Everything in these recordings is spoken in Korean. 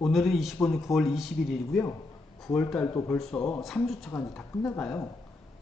오늘은 25년 9월 21일이고요. 9월 달도 벌써 3주차가 이제 다 끝나가요.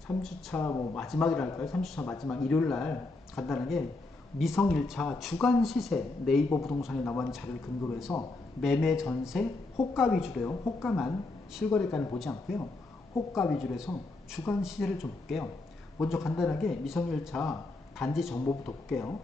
3주차 뭐 마지막이랄까요? 3주차 마지막 일요일 날 간단하게 미성 1차 주간 시세 네이버 부동산에 나와 있는 자료를 근거로 해서 매매 전세 호가 위주로요. 호가만 실거래가는 보지 않고요. 호가 위주로 해서 주간 시세를 좀 볼게요. 먼저 간단하게 미성 1차 단지 정보부터 볼게요.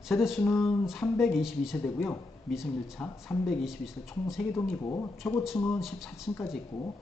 세대수는 322세대고요. 미성 1차 322세대 총 3개 동이고 최고층은 14층까지 있고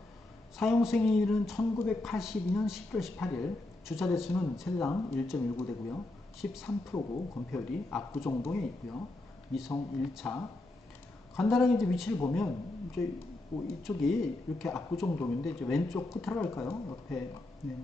사용 생일은 1982년 11월 18일 주차 대수는 세대당 1.19대고요. 13%고 건폐율이 압구정동에 있고요. 미성 1차 간단하게 이제 위치를 보면 이제 뭐 이쪽이 이렇게 압구정동인데 이제 왼쪽 끝으로 갈까요? 옆에 네.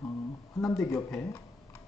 어, 한남대교 옆에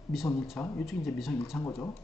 미성 1차 이쪽이 이제 미성 1차인 거죠.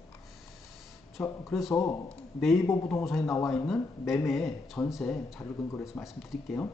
자, 그래서 네이버 부동산에 나와 있는 매매 전세 자료 근거로 해서 말씀드릴게요.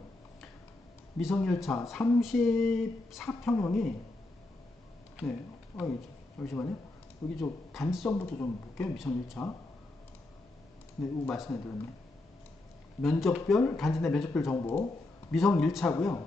미성 1차 34평형이 네, 어, 잠시만요. 여기 저 단지 정보도 좀 볼게요. 미성 1차. 네, 이거 말씀해 드렸네. 면적별, 단지 내 면적별 정보. 미성 1차고요.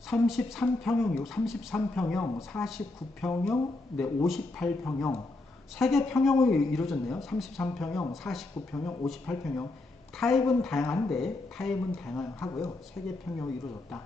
33평형이고 33평형, 49평형, 네, 58평형. 세개 평형으로 이루어졌네요. 33평형, 49평형, 58평형. 타입은 다양한데 타입은 다양하고요. 세개 평형으로 이루어졌다.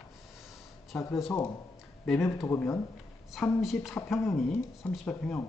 자, 그래서 매매부터 보면 34평형이 34평형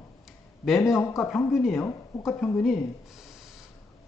매매 호가 평균이에요. 호가 평균이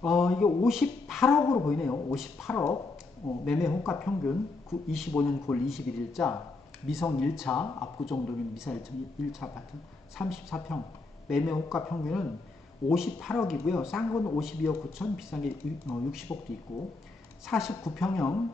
어, 이게 58억으로 보이네요. 58억 어, 매매 호가 평균 9, 25년 9월 21일자 미성 1차 압구정동인 미사 1차 아파트 34평 매매 호가 평균은 58억이고요. 싼 건 52억 9천, 비싼 게 60억도 있고 49평형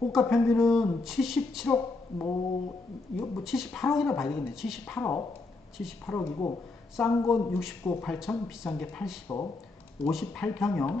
호가 평균은 77억 뭐 뭐 78억이나 봐야 되겠네. 78억. 78억이고 싼 건 69억 8천, 비싼 게 80억. 58평형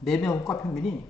매매 호가 평균이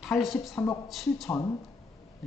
83억 7천,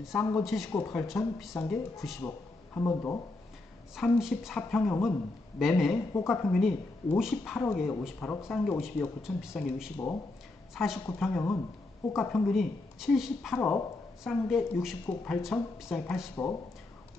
싼 건 79억 8천, 비싼 게 90억. 한 번 더. 34평형은 매매 호가 평균이 58억이에요. 58억. 싼 게 52억 9천, 비싼 게 60억. 49평형은 호가 평균이 78억, 싼 게 69억 8천, 비싼 게 80억.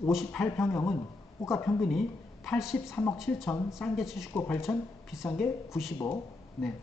58평형은 호가 평균이 83억 7천, 싼 게 79억 8천, 비싼 게 90억. 네.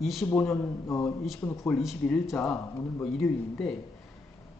25년 어 20분 9월 21일자 오늘 뭐 일요일인데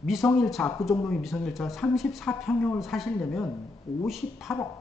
미성일차 압구정동의 미성일차 34평형을 사시려면 58억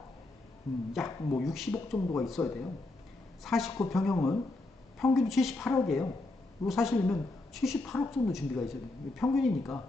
음, 약뭐 60억 정도가 있어야 돼요. 49평형은 평균 78억이에요. 이거 사시려면 78억 정도 준비가 있어야 돼요. 평균이니까.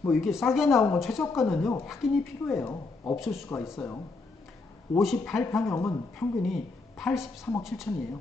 뭐 이게 싸게 나온 건 최저가는요, 확인이 필요해요. 없을 수가 있어요. 58평형은 평균이 83억 7천이에요.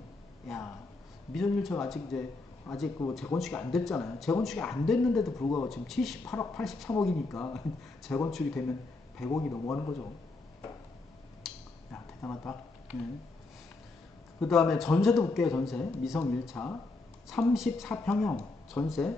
야, 미전일처가 아직 이제, 아직 그 재건축이 안 됐잖아요. 재건축이 안 됐는데도 불구하고 지금 78억, 83억이니까 재건축이 되면 100억이 넘어가는 거죠. 야, 대단하다. 네. 그 다음에 전세도 볼게요, 전세. 미성 1차. 34평형 전세.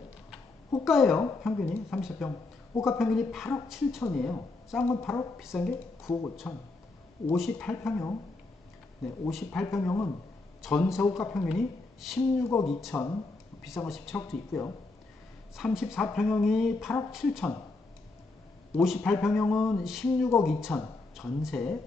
호가예요, 평균이. 34평. 호가 평균이 8억 7천이에요. 싼 건 8억, 비싼 게 9억 5천. 58평형. 네, 58평형은 전세 호가 평균이 16억 2천. 비싼 거 17억도 있고요. 34평형이 8억 7천. 58평형은 16억 2천. 전세.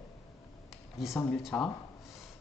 이성 1차.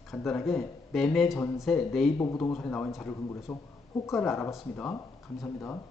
간단하게 매매 전세 네이버 부동산에 나와 있는 자료를 근거로 해서 호가를 알아봤습니다. 감사합니다.